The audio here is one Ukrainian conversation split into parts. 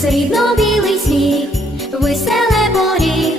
Срібно-білий сніг, веселе поріг,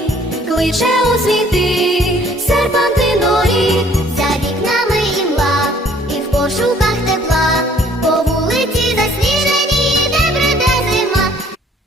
кличе у світи, серпантинорі. За вікнами імла, і в пошуках тепла, по вулиці засніжені, де бреде зима.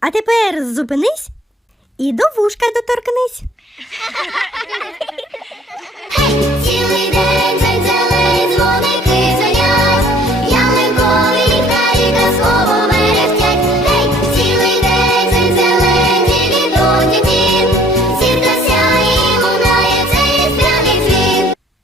А тепер зупинись і до вушка доторкнись.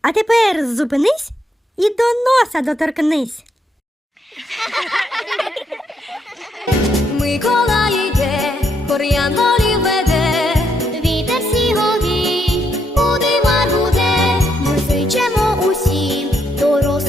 А тепер зупинись і до носа доторкнись. Микола йде, веде,